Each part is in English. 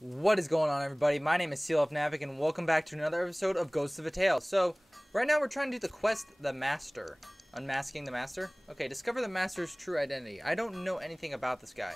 What is going on, everybody? My name is CLF Navac, and welcome back to another episode of Ghosts of a Tale. So, right now we're trying to do the quest, The Master. Unmasking the Master? Okay, discover the Master's true identity. I don't know anything about this guy,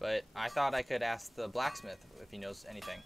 but I thought I could ask the blacksmith if he knows anything.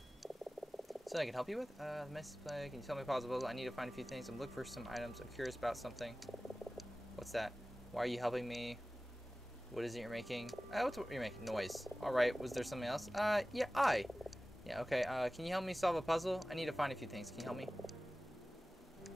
So I can help you with? Uh, message play, can you tell me possible? I need to find a few things. I'm looking for some items. I'm curious about something. What's that? Why are you helping me? What is it you're making? Uh, what's what you're making? Noise. Alright, was there something else? Uh, yeah, I. Yeah, okay, uh, can you help me solve a puzzle? I need to find a few things. Can you help me?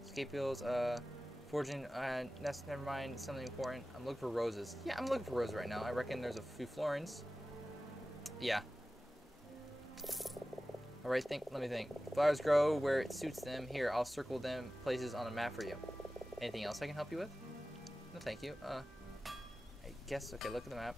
Escape wheels, uh, forging, uh, that's, never mind, something important. I'm looking for roses. Yeah, I'm looking for roses right now. I reckon there's a few florins. Yeah. Alright, think, let me think. Flowers grow where it suits them. Here, I'll circle them places on a map for you. Anything else I can help you with? No, thank you. Uh, guess, okay, look at the map.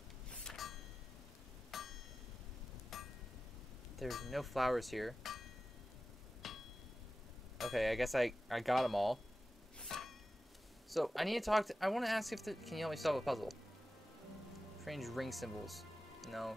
There's no flowers here. Okay, I guess I, I got them all. So, I need to talk to... I want to ask if... The, can you help me solve a puzzle? Strange ring symbols. No.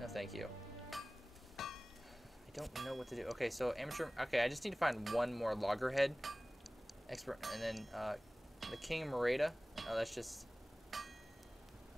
No, thank you. I don't know what to do. Okay, so amateur... Okay, I just need to find one more loggerhead. Expert... And then, uh, the King of Merida. Oh, that's just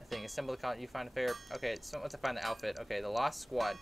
a thing. Assemble the con. You find a fair. Okay, so once I find the outfit. Okay, the lost squad.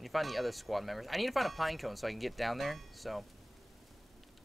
You find the other squad members. I need to find a pine cone so I can get down there. So,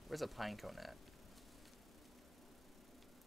where's the pine cone at?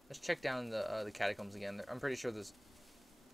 Let's check down the uh, the catacombs again. I'm pretty sure there's.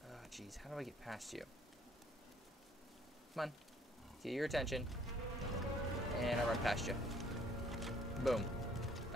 Ah, jeez, how do I get past you? Come on, get your attention, and I run past you. Boom.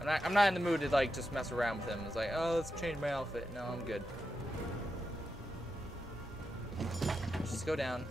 I'm not, I'm not in the mood to like just mess around with him. It's like, oh, let's change my outfit. No, I'm good. Just go down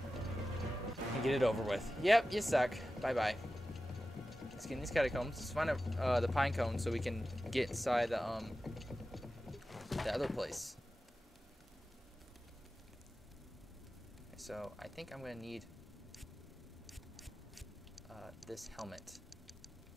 and get it over with. Yep, you suck. Bye-bye. Let's get in these catacombs. Let's find a, uh, the pine cone so we can get inside the, um, the other place. So, I think I'm going to need uh, this helmet.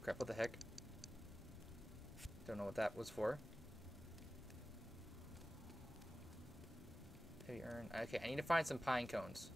Crap, what the heck? Don't know what that was for. Heavy urn. Okay, I need to find some pine cones.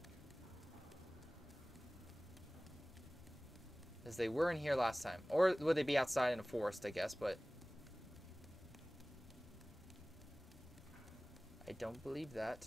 As they were in here last time. Or would they be outside in a forest, I guess, but... I don't believe that.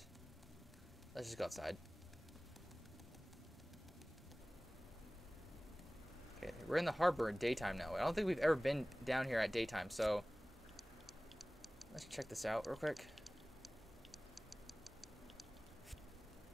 Let's just go outside. Okay, we're in the harbor in daytime now. I don't think we've ever been down here at daytime, so... Let's check this out real quick.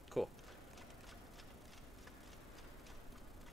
Cool.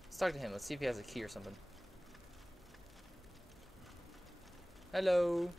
Let's talk to him. Let's see if he has a key or something. Hello.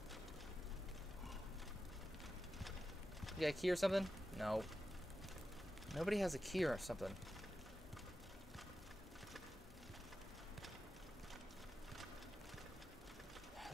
You got a key or something? No. Nobody has a key or something.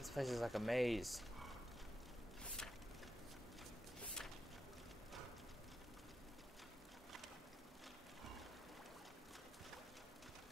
This place is like a maze.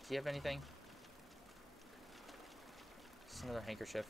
Do you have anything? Just another handkerchief.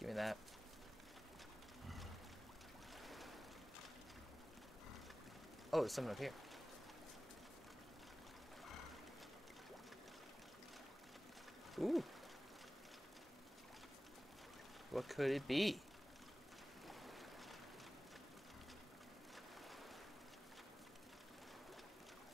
Give me that. Oh, there's someone up here. Ooh. What could it be?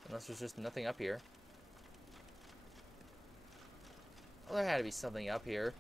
Unless there's just nothing up here. Well, there had to be something up here.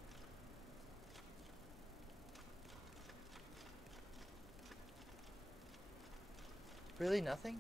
Really nothing?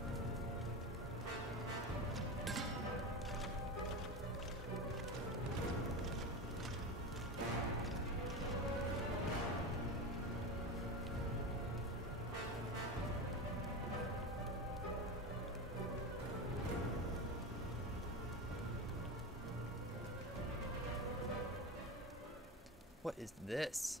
Is this?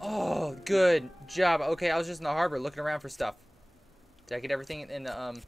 Oh, good job. Okay, I was just in the harbor looking around for stuff. Did I get everything in the um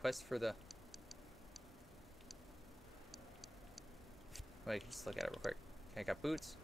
quest for the? Wait, just look at it real quick. Okay, I got boots.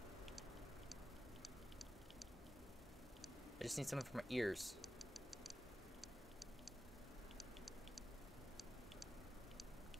I just need something for my ears.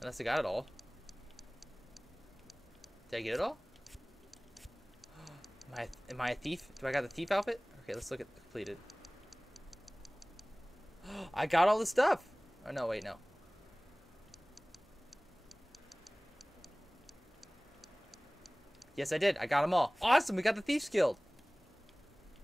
Unless I got it all. Did I get it all? Am I, am I a thief? Do I got the thief outfit? Okay, let's look at completed. I got all the stuff. Oh, no, wait, no. Yes, I did. I got them all. Awesome, we got the Thief's Guild.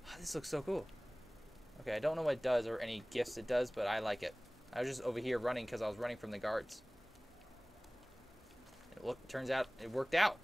Oh, this looks so cool. Okay, I don't know what it does or any gifts it does, but I like it. I was just over here running because I was running from the guards. It look, turns out it worked out.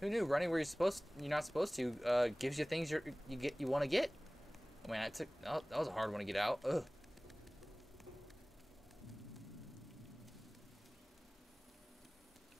Who knew running where you're supposed you're not supposed to uh, gives you things you you get you want to get. I mean, I took that was a hard one to get out. Ugh.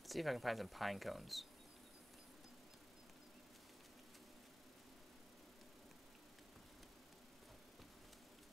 Let's see if I can find some pine cones.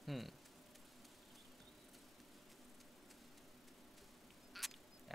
Hmm.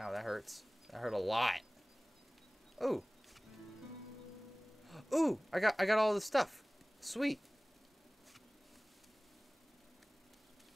Ow, that hurts. That hurt a lot. Oh. Ooh, I got I got all the stuff. Sweet.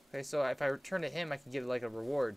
Okay, so if I return to him, I can get like a reward.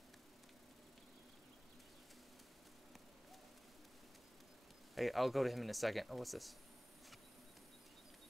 Hey, I'll go to him in a second. Oh, what's this?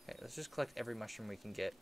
Okay, let's just collect every mushroom we can get.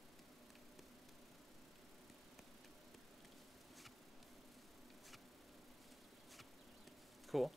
Cool.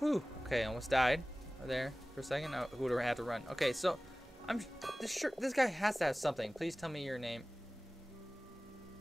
Whew. Okay, almost died there for a second. Who would have had to run? Okay, so I'm this this guy has to have something. Please tell me your name.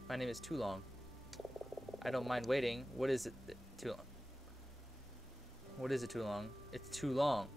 My name is Too Long. I don't mind waiting. What is it? Too long. What is it too long? It's too long.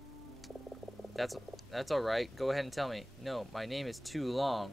That's that's all right. Go ahead and tell me. No, my name is too long.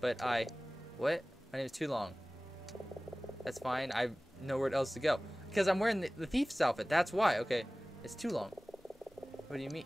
But I, what? My name is too long. That's fine. I have nowhere else to go. Because I'm wearing the, the thief's outfit. That's why. Okay. It's too long. What do you mean?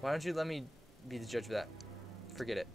Why don't you let me be the judge of that? Forget it.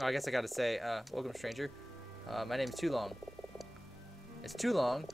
Oh, I guess I gotta say, uh, welcome, stranger. Uh, my name is Too Long. It's too long.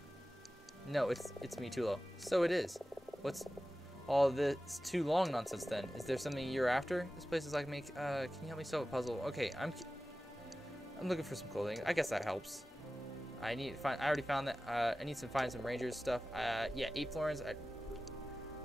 No, it's it's me, Tilo. So it is. What's all this too long nonsense then? Is there something you're after? This place is like make. Uh, can you help me solve a puzzle? Okay, I'm. I'm looking for some clothing. I guess that helps. I need to find. I already found that. Uh, I need to find some rangers stuff. Uh, yeah, eight florins. I,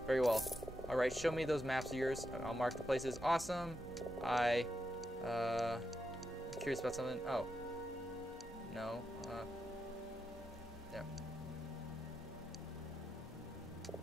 very well. All right, show me those maps of yours. I'll mark the places. Awesome. I. Uh, curious about something. Oh. No. Uh. Yeah.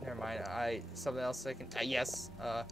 Never mind. I something else I can. Uh, yes. Uh.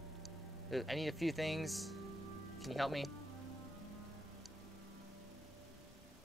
I need a few things. Can you help me?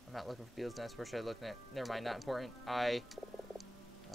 I'm not looking for Beetle's Nest. Where should I look at? Never mind, not important. I,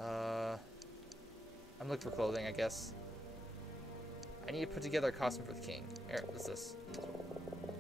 uh, I'm looking for clothing, I guess. I need to put together a costume for the king. Here, what's this?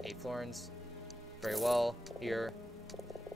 Eight florins. Very well. Here.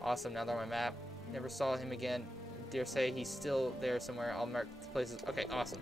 Awesome, now they're on my map. Never saw him again. Dare say he's still there somewhere. I'll mark the places. Okay, awesome.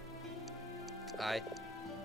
I,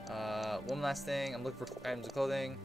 uh, one last thing. I'm looking for items of clothing.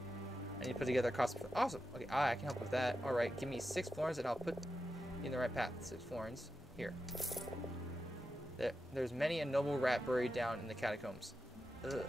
I need to put together a for awesome. Okay, I, I can help with that. All right, give me six florins and I'll put you in the right path. Six florins. Here. There, there's many a noble rat buried down in the catacombs. Ugh.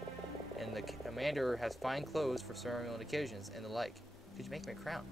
And the commander has fine clothes for ceremonial occasions and the like. Could you make me a crown?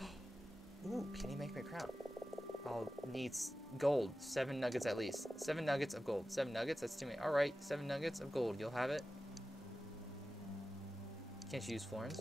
Ooh, can you make me a crown? I'll need gold. Seven nuggets at least. Seven nuggets of gold. Seven nuggets? That's too many. Alright, seven nuggets of gold. You'll have it. Can't you use florins?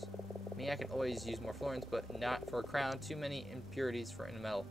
Me, I can always use more florins, but not for a crown. Too many impurities for in metal.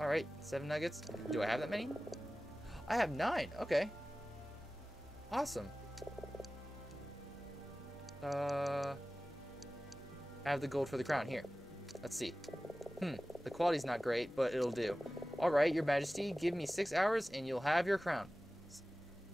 Alright, seven nuggets. Do I have that many? I have nine. Okay. Awesome. Uh, I have the gold for the crown. Here. Let's see. Hmm. The quality's not great, but it'll do. Alright, your majesty, give me six hours and you'll have your crown.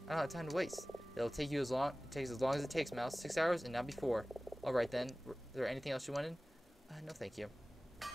I don't have time to waste. It'll take you as long it takes as long as it takes, Mouse. Six hours and not before. All right then. Is there anything else you wanted? Uh, no, thank you. Oh,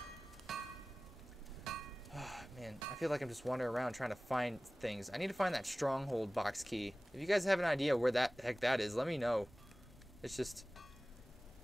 Man, I feel like I'm just wandering around trying to find things. I need to find that stronghold box key. If you guys have an idea where that heck that is, let me know. It's just...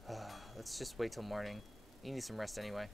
Uh, let's just wait till morning. You need some rest anyway.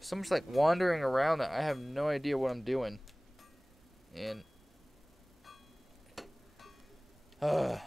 So much like wandering around that I have no idea what I'm doing. And... Uh,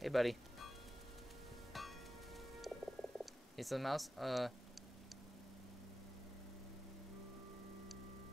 hey, buddy. Need some mouse? Uh...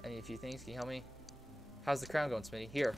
Need a few things. Can you help me? How's the crown going, Smitty? Here.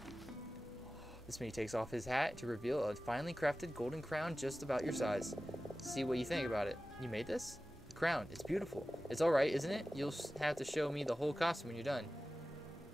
Smitty takes off his hat to reveal a finely crafted golden crown just about your size. See what you think about it. You made this? The crown. It's beautiful. It's alright, isn't it? You'll have to show me the whole costume when you're done.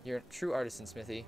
You're a true artisan, Smithy.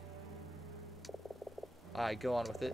I go on with it.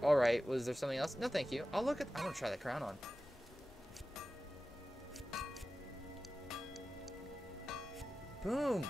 Alright, was there something else? No, thank you. I'll look at- I want to try that crown on. Boom!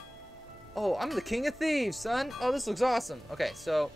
Oh, I'm the king of thieves, son! Oh, this looks awesome! Okay, so...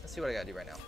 Let's see what I gotta do right now.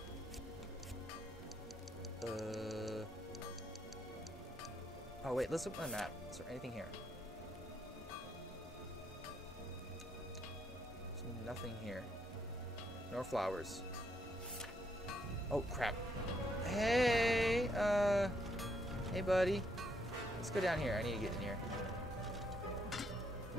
Uh... Oh, wait, let's look at my map. Is there anything here? Nothing here. Nor flowers. Oh, crap. Hey, uh... Hey, buddy. Let's go down here. I need to get in here.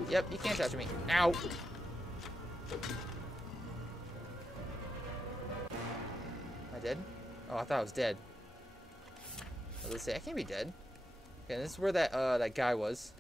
Yep, you can't touch me. Ow! Am I dead? Oh, I thought I was dead. Let's say I can't be dead. Okay, this is where that uh that guy was.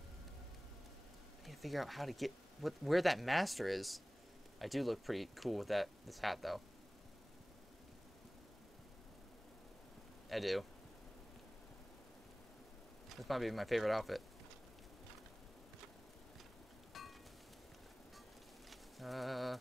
I need to figure out how to get what where that master is. I do look pretty cool with that this hat though. I do. This might be my favorite outfit. Uh,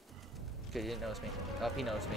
good, he didn't notice me. Oh, he noticed me.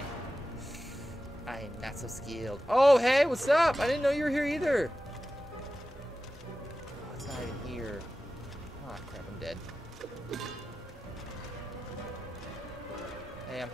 I am not so skilled. Oh, hey, what's up? I didn't know you were here either.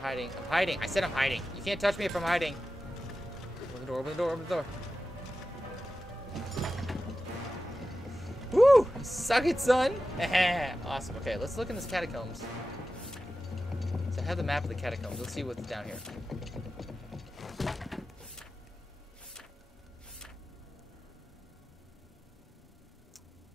Hiding. I'm hiding. I said I'm hiding. You can't touch me if I'm hiding. Open the door, open the door, open the door. Woo! Suck it, son! awesome. Okay, let's look in this catacombs. So I have the map of the catacombs. Let's see what's down here.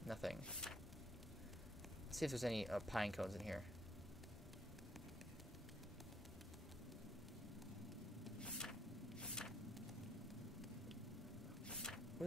Nothing. Let's see if there's any uh, pine cones in here.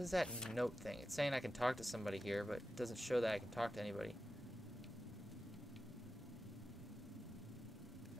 Is that note thing? It's saying I can talk to somebody here, but it doesn't show that I can talk to anybody.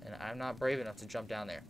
And I'm not brave enough to jump down there.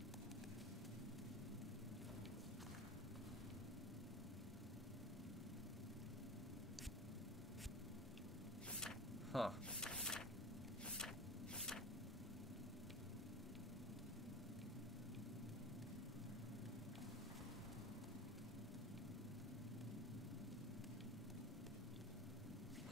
Huh.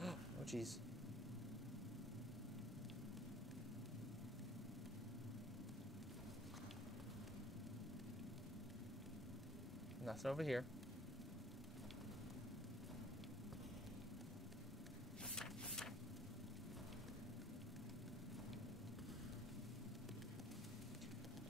oh, jeez. Nothing over here.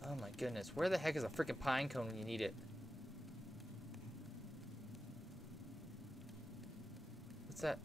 Oh my goodness. Where the heck is a freaking pine cone when you need it? What's that?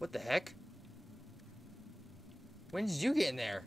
What the heck? When did you get in there?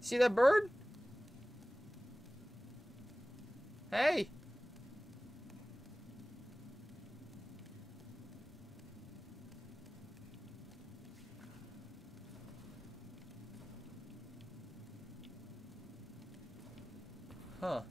See that bird? Hey. Huh.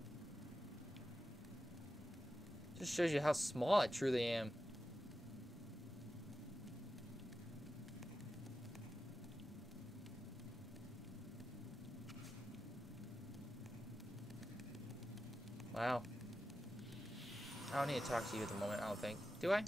Just shows you how small I truly am. Wow. I don't need to talk to you at the moment, I don't think. Do I?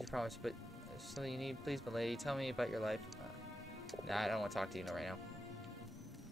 You promise, but something you need, please, my lady. Tell me about your life. Uh, nah, I don't want to talk to you right now.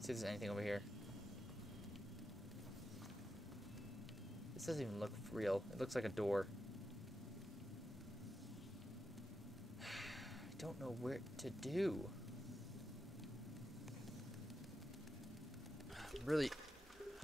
See if there's anything over here. This doesn't even look real. It looks like a door. I don't know where to do. Really,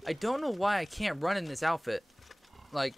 I don't know why I can't run in this outfit. Like,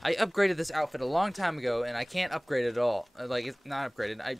I upgraded this outfit a long time ago, and I can't upgrade it at all. Uh, Like, it's not upgraded. I,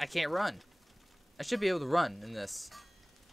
I can't run. I should be able to run in this.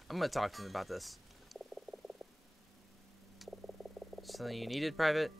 I'm gonna talk to him about this. Something you needed, Private?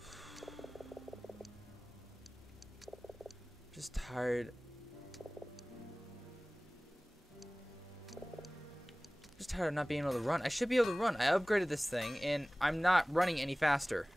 Just tired. Just tired of not being able to run. I should be able to run. I upgraded this thing, and I'm not running any faster.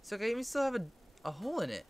It's okay, we still have a, a hole in it.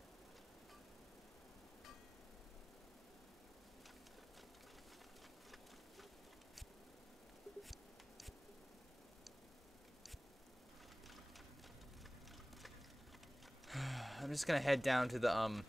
I'm just gonna head down to the um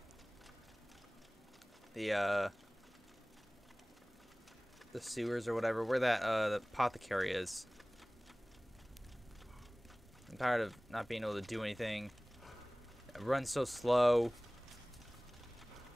the uh the sewers or whatever where that uh the apothecary is. I'm tired of not being able to do anything. I run so slow.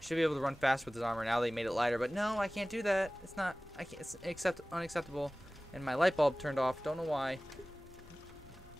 Should be able to run fast with this armor now they made it lighter, but no, I can't do that. It's not I can't it's accept unacceptable. And my light bulb turned off. Don't know why.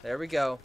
There we go.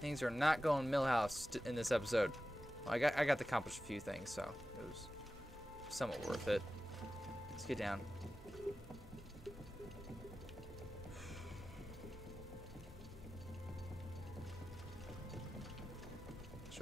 Things are not going Millhouse in this episode. Well, I got I got to accomplish a few things, so it was somewhat worth it. Let's get down.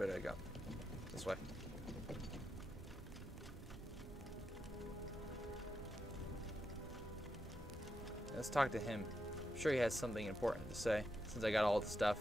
Way do I go? This way. Let's talk to him. I'm sure he has something important to say since I got all the stuff.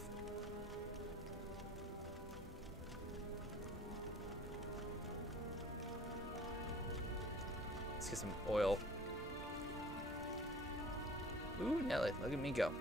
Look at me go.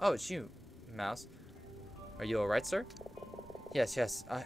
Oh, it's you, Mouse. Are you alright, sir? Yes, yes. I...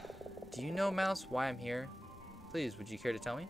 Do you know, Mouse, why I'm here? Please, would you care to tell me?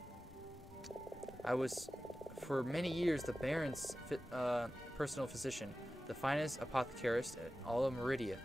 I was, for many years, the Baron's uh, personal physician, the finest apothecarist in all of Meridia.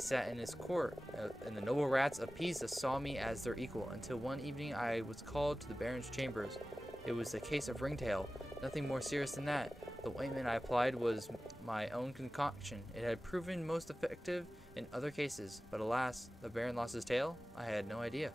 Sat in his court, uh, and the noble rats of Pisa saw me as their equal, until one evening I was called to the Baron's chambers. It was a case of ringtail, nothing more serious than that. The ointment I applied was my own concoction. It had proven most effective in other cases, but alas, the Baron lost his tail? I had no idea.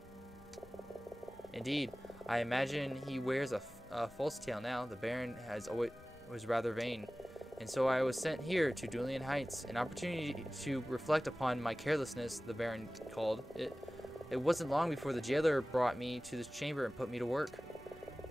Indeed, I imagine he wears a, a false tail now. The Baron has always was rather vain, and so I was sent here to Dwindling Heights, an opportunity to reflect upon my carelessness. The Baron called it. It wasn't long before the jailer brought me to this chamber and put me to work.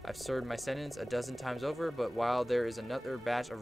I've served my sentence a dozen times over, but while there is another batch of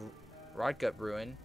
Rodgut brewing,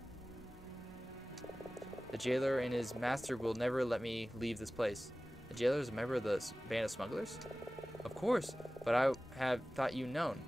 the jailer and his master will never let me leave this place. The jailer is a member of the band of smugglers? Of course, but I have thought you known.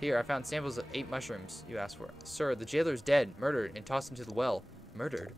Here, I found samples of eight mushrooms you asked for. Sir, the jailer is dead, murdered, and tossed into the well. Murdered?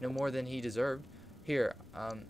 No more than he deserved. Here, um,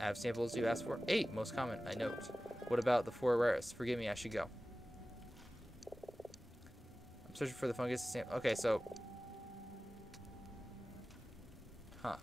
I have samples you asked for. Eight, most common, I note. What about the four rarest? Forgive me, I should go. I'm searching for the fungus. Okay, so... Huh.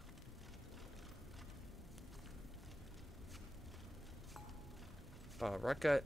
Uh, Rutgut,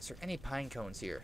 is there any pine cones here?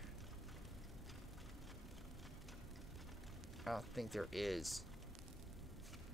I don't think there is.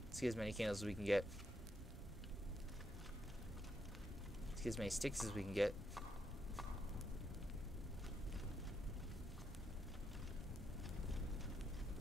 Let's get as many candles as we can get. Let's get as many sticks as we can get.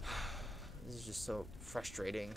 This is just so frustrating.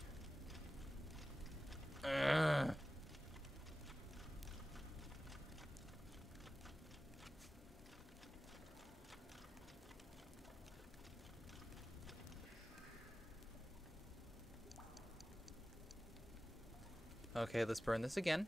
Ugh. Okay, let's burn this again.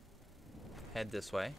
Head this way.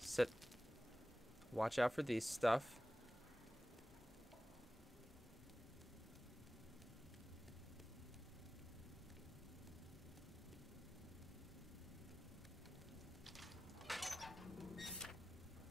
Sit. Watch out for these stuff.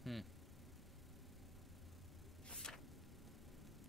Hmm.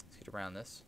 Let's get around this.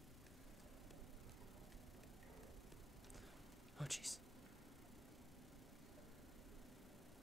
Oh, jeez.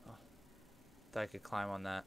Oh. Thought I could climb on that.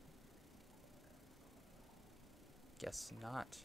Guess not.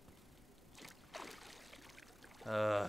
Uh.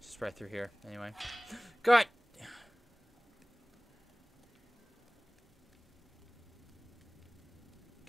Just right through here, anyway. God!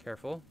Careful.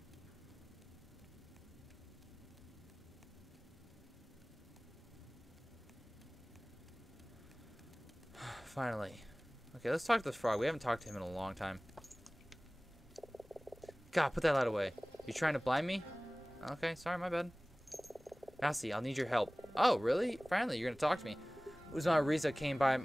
Finally. Okay, let's talk to this frog. We haven't talked to him in a long time. God, put that light away. You trying to blind me? Okay, sorry, my bad. Mousy, I'll need your help. Oh, really? Finally, you're gonna talk to me. Uzma Riza came by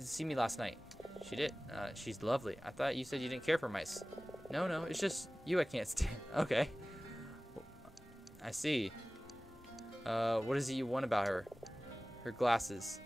see me last night. She did. Uh, she's lovely. I thought you said you didn't care for mice. No, no, it's just you I can't stand. Okay. I see. Uh, what is it you want about her? Her glasses.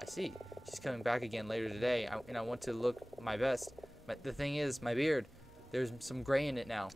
I see. She's coming back again later today, I, and I want to look my best. But the thing is, my beard, there's some gray in it now.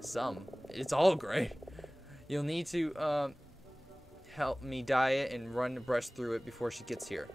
Some. It's all gray. You'll need to um, help me dye it and run the brush through it before she gets here.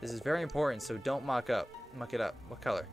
This is very important, so don't mock up. Muck it up. What color?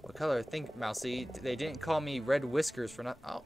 What color? Think, Mousy. They didn't call me Red Whiskers for not. Oh,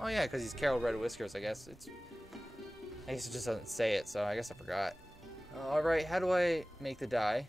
oh yeah, because he's Carol Red Whiskers. I guess it's. I guess it just doesn't say it, so I guess I forgot. All right, how do I make the dye?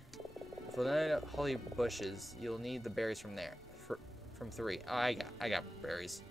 For the holly bushes, you'll need the berries from there. For, from three. I got, I got berries.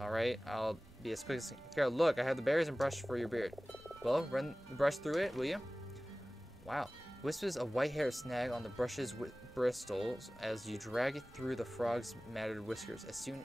All right, I'll be as quick as. Carol, look, I have the berries and brush for your beard. Well, run the brush through it, will you? Wow. Wisps of white hair snag on the brush's bristles as you drag it through the frog's matted whiskers. As soon,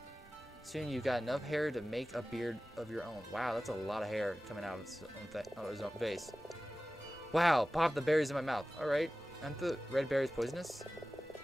soon you've got enough hair to make a beard of your own. Wow, that's a lot of hair coming out of his own, of his own face. Wow, pop the berries in my mouth. Alright, aren't the red berries poisonous?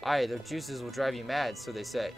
Aye, their juices will drive you mad, so they say.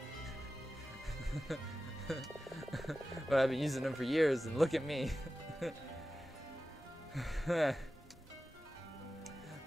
but I've been using them for years, and look at me. the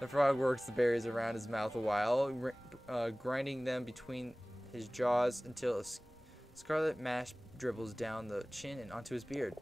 frog works the berries around his mouth a while, uh, grinding them between his jaws until a scarlet mash dribbles down the chin and onto his beard.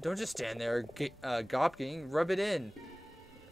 Don't just stand there uh, gawping, rub it in.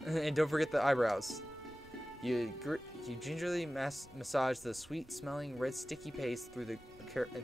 and don't forget the eyebrows. You you gingerly mas massage the sweet-smelling red sticky paste through the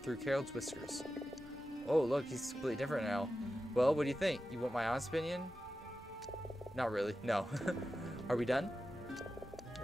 through Carol's whiskers. Oh, look, he's completely different now. Well, what do you think? You want my honest opinion? Not really. No. Are we done?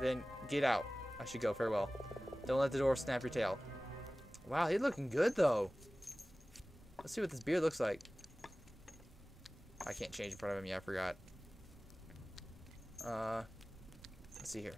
Then get out. I should go. Farewell. Don't let the door snap your tail. Wow, he's looking good, though. Let's see what this beard looks like. I can't change in front of him. Yeah, I forgot. Uh, let's see here.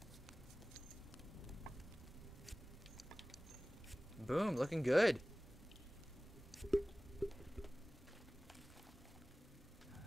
Boom, looking good.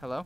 Hello?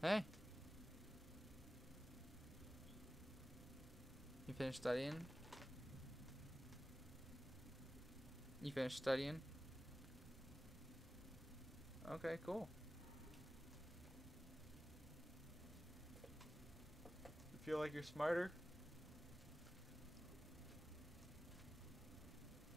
Hey. You finished studying? You finished studying? Okay, cool. Feel like you're smarter?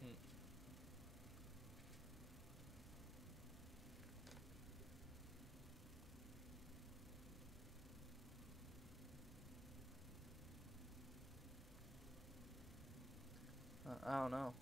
Hmm. Uh, I don't know.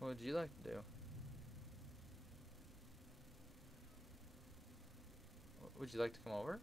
What would you like to do? Would you like to come over?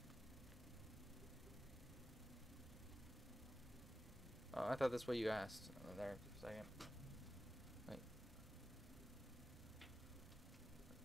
Oh, I thought that's what you asked. Oh, there for a second. Wait.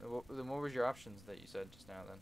Uh, what, then what was your options that you said just now then?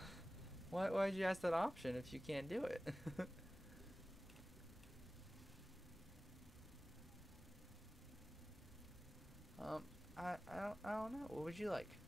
Why why'd you ask that option if you can't do it? um, I I don't I don't know. What would you like?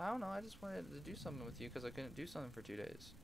I don't know. I just wanted to do something with you because I couldn't do something for two days.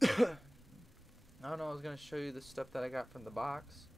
I don't know. I was gonna show you the stuff that I got from the box.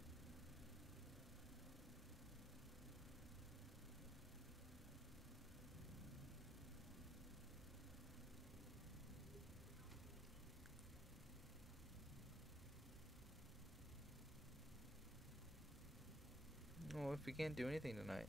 If we can't do anything tonight,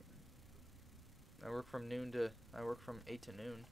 I work from noon to I work from eight to noon,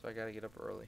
so I gotta get up early.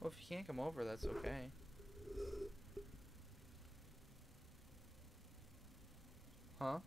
Well, if you can't come over, that's okay. Huh?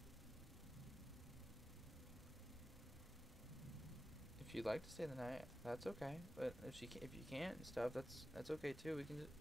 If you'd like to stay the night, that's okay. But if you can, if you can't and stuff, that's that's okay too. We can just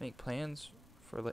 make plans for li-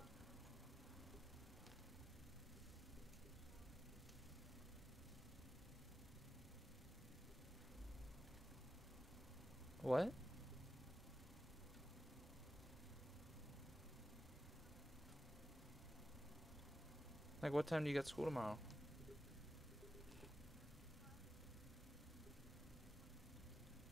What? Like, what time do you get school tomorrow?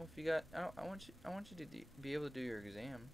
Well, if you got, I, I want you, I want you to be able to do your exam.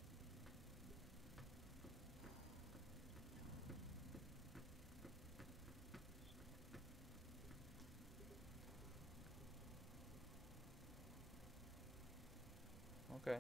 Okay.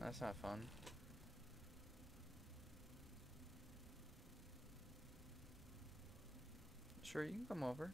That's not fun. Sure, you can come over.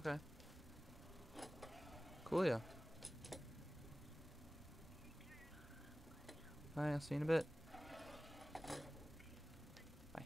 Okay. Cool, yeah. Bye, I'll see you in a bit. Bye.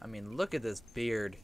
I mean, look at this beard.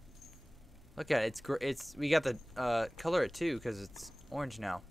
Look at it. It's it's we got the uh, color it too because it's orange now.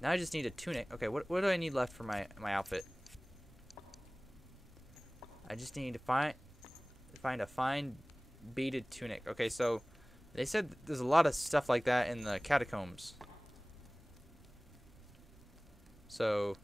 Now I just need a tunic. Okay, what what do I need left for my my outfit? I just need to find find a fine beaded tunic. Okay, so they said there's a lot of stuff like that in the catacombs. So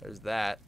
there's that.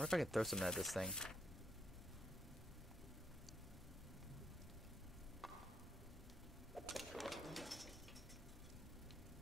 Wonder if I could throw something at this thing.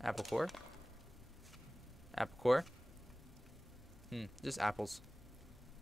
Apple core? Apple core? Hmm, just apples.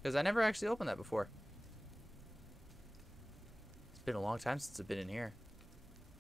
Because I never actually opened that before. It's been a long time since I've been in here.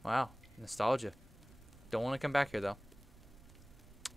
Wow, nostalgia. Don't want to come back here though.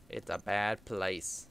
It's a bad place.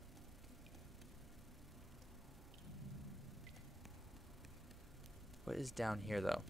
What is down here though?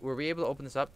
Were we able to open this up?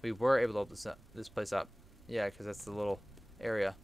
We were able to open this, up, this place up. Yeah, because that's the little area.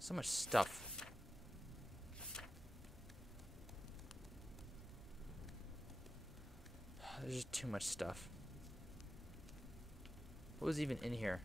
So much stuff. There's just too much stuff. What was even in here?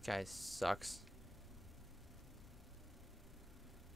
This guy sucks.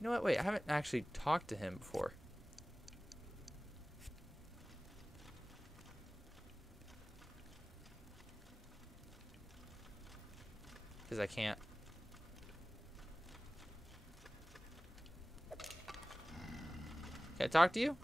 You know what? Wait, I haven't actually talked to him before. Because I can't. Can I talk to you?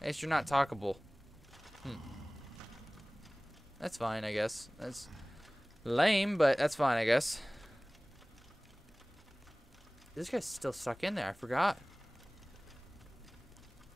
I guess you're not talkable. Hmm. That's fine, I guess. That's lame, but that's fine, I guess. This guy's still stuck in there. I forgot.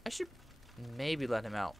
I should maybe let him out.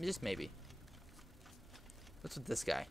Just maybe. What's with this guy?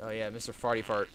Oh yeah, Mr. Farty Fart.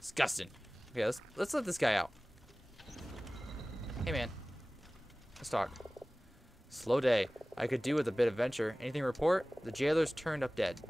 Disgusting. Okay, let's let's let this guy out. Hey man. Let's talk. Slow day. I could do with a bit of venture. Anything report? The jailer's turned up dead.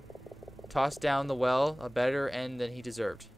Tossed down the well, a better end than he deserved.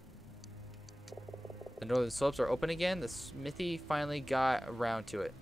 The northern slopes are open again. The smithy finally got around to it.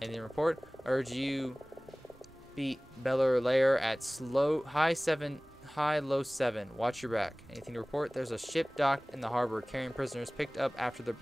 Anything report? Urge you beat Beller Lair at slow high seven high low seven. Watch your back. Anything to report? There's a ship docked in the harbor carrying prisoners picked up after the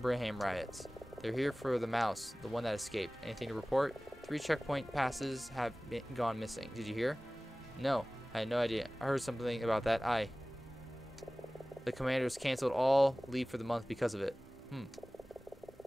Braham riots. They're here for the mouse, the one that escaped. Anything to report? Three checkpoint passes have been gone missing. Did you hear? No, I had no idea. I heard something about that. I. The commanders canceled all leave for the month because of it. Hmm.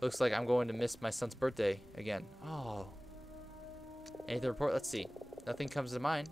Looks like I'm going to miss my son's birthday again. Oh. Anything to report? Let's see. Nothing comes to mind.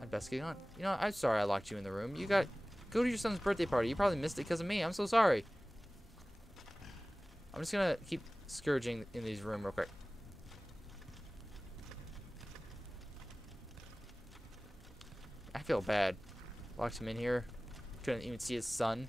I'd best get on. You know, I'm sorry I locked you in the room. You got... Go to your son's birthday party. You probably missed it because of me. I'm so sorry. I'm just going to keep scourging in these room real quick. I feel bad. Locked him in here. Couldn't even see his son.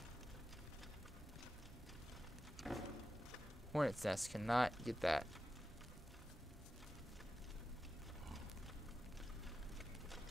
Hornet's nest. Cannot get that.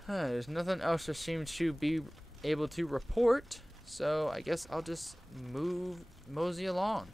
Huh, there's nothing else that seems to be able to report. So I guess I'll just move mosey along.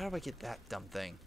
How do I get that dumb thing?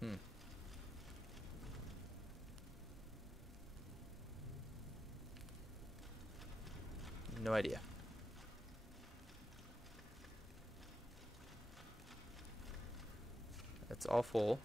Hmm. No idea. It's all full.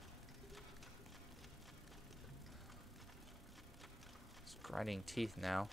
It's grinding teeth now.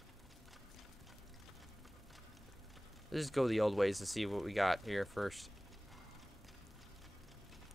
Let's just go the old ways to see what we got here first.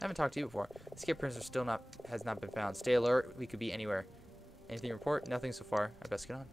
I haven't talked to you before. Skip prints are still not has not been found. Stay alert. We could be anywhere. Anything report? Nothing so far. I best get on.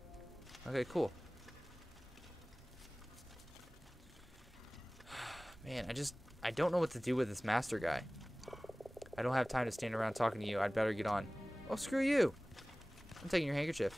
Okay, cool. Man, I just I don't know what to do with this master guy. I don't have time to stand around talking to you. I'd better get on. Oh, screw you. I'm taking your handkerchief.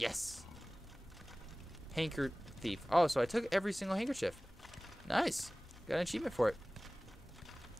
Yes. Hanker thief. Oh, so I took every single handkerchief. Nice. Got an achievement for it.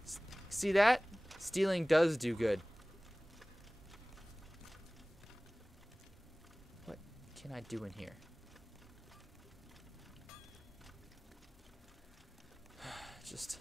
S see that? Stealing does do good. What can I do in here? Just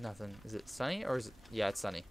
nothing. Is it sunny or is it? Yeah, it's sunny.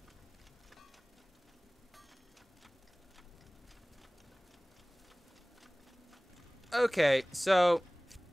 Okay, so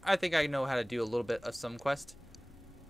I think I know how to do a little bit of some quest.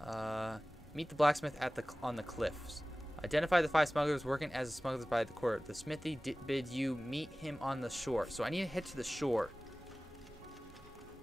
Uh, meet the blacksmith at the on the cliffs. Identify the five smugglers working as a smugglers by the court. The smithy bid you meet him on the shore. So I need to head to the shore.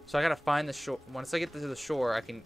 So I gotta find the shore. Once I get to the shore, I can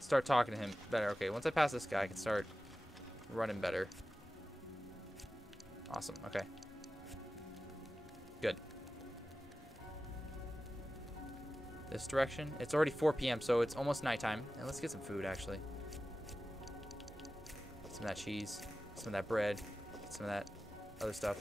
start talking to him better. Okay, once I pass this guy, I can start running better. Awesome. Okay. Good. This direction. It's already 4 p.m., so it's almost nighttime. And let's get some food, actually. Some of that cheese. Some of that bread. Some of that other stuff.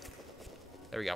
There we go.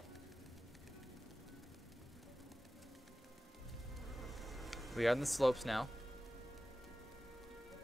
We are on the slopes now.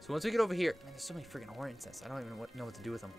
So once we get over here, man, there's so many freaking hornets nests. I don't even know what to do with them.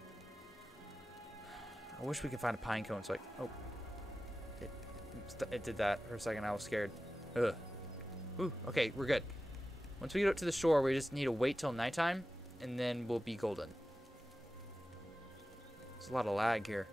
I wish we could find a pine cone so I, oh, it, it did that for a second. I was scared. Ugh. Ooh, okay, we're good. Once we get up to the shore, we just need to wait till nighttime, and then we'll be golden. There's a lot of lag here.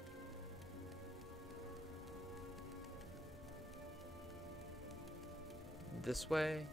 this way.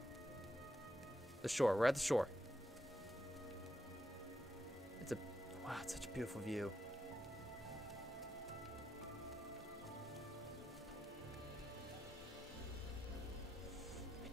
The shore. We're at the shore. It's a wow, it's such a beautiful view.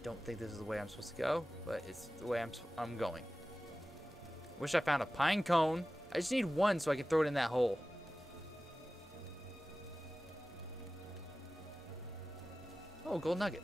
Don't think this is the way I'm supposed to go, but it's the way I'm I'm going. Wish I found a pine cone. I just need one so I can throw it in that hole. Oh, gold nugget.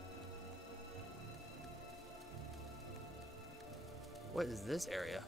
What is this area?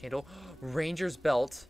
Candle. Ranger's belt.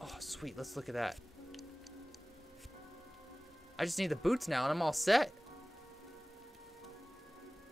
Oh, sweet. Let's look at that. I just need the boots now and I'm all set.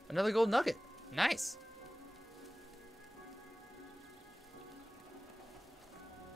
Another gold nugget. Nice.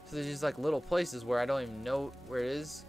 So there's just like little places where I don't even know where it is.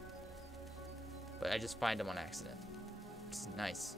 But I just find them on accident. It's nice.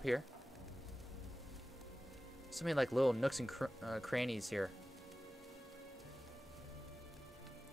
Up here. So many like little nooks and cr uh, crannies here.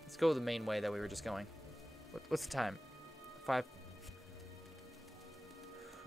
Let's go the main way that we were just going. What, what's the time? Five.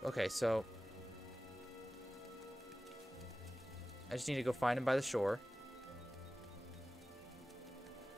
Okay, so I just need to go find him by the shore.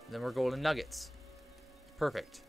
then we're golden nuggets. Perfect.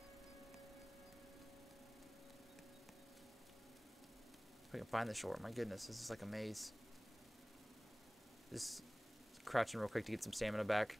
I can find the shore. My goodness, this is like a maze. Just crouching real quick to get some stamina back.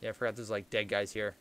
Yeah, I forgot there's like dead guys here.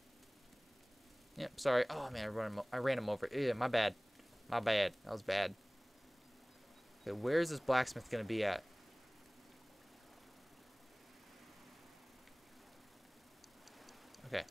Yep, sorry. Oh man, I ran him, I ran him over. Yeah, my bad. My bad. That was bad. Okay, where is this blacksmith gonna be at? Okay,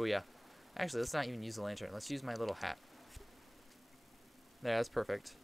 Oh, lantern. Booyah. Actually, let's not even use the lantern. Let's use my little hat. Yeah, that's perfect.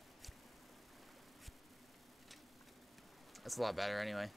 That's a lot better anyway.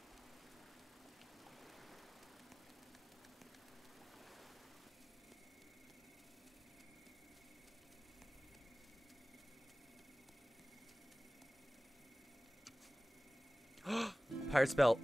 Pirate's belt.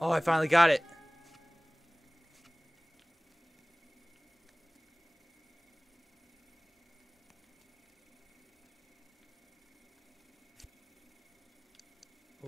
Oh, I finally got it.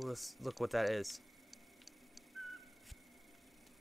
Let's look what that is.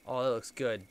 Oh, that looks good.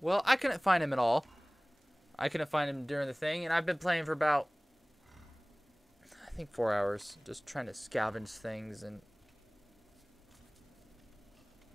Well, I couldn't find him at all. I couldn't find him during the thing, and I've been playing for about, I think, four hours, just trying to scavenge things and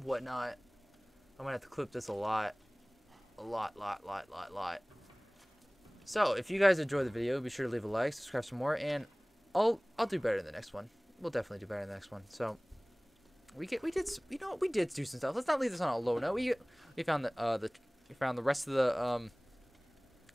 whatnot. I'm gonna have to clip this a lot, a lot, lot, lot, lot, lot. So, if you guys enjoyed the video, be sure to leave a like, subscribe for more, and I'll I'll do better in the next one. We'll definitely do better in the next one. So, we get we did you know we did do some stuff. Let's not leave this on a low note. We we found the uh the we found the rest of the um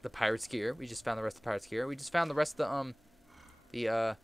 the pirate's gear. We just found the rest of the pirate's gear. We just found the rest of the um the uh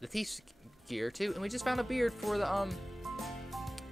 the thief's gear too, and we just found a beard for the um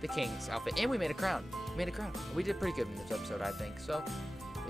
the king's outfit, and we made a crown. We made a crown. We did pretty good in this episode, I think. So.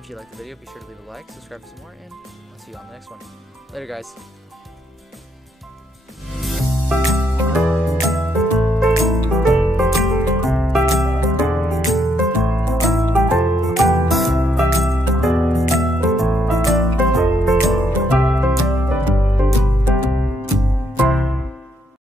If you liked the video, be sure to leave a like, subscribe for some more, and I'll see you on the next one. Later, guys.